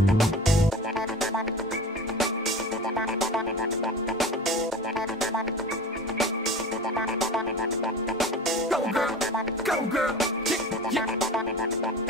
Go girl, go girl, yeah, yeah.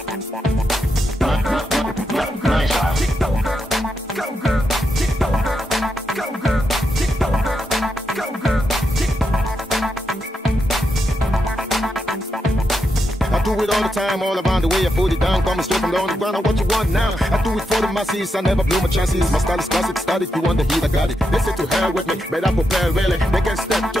Do it all the time, all around the way. I put it down, coming straight from the underground. Now what you want now? I do it for the masses. I never blew my chances. My style is classic. Started, you want the heat, I got it. They say to hell with me, better prepare really. They can step. to-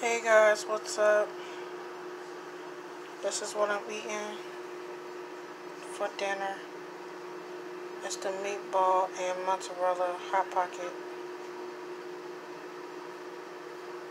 Hey guys, what's up? This is what I'm eating for dinner. It's the meatball and mozzarella hot pocket.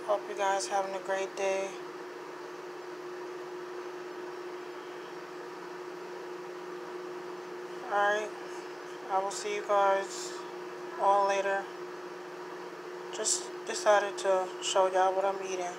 Hope you guys having a great day. Alright, I will see you guys all later. Just decided to show y'all what I'm eating.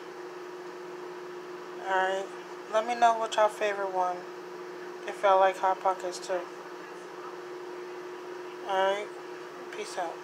Alright, let me know what y'all favorite one. If y'all like Hot Pockets too. Alright, peace out.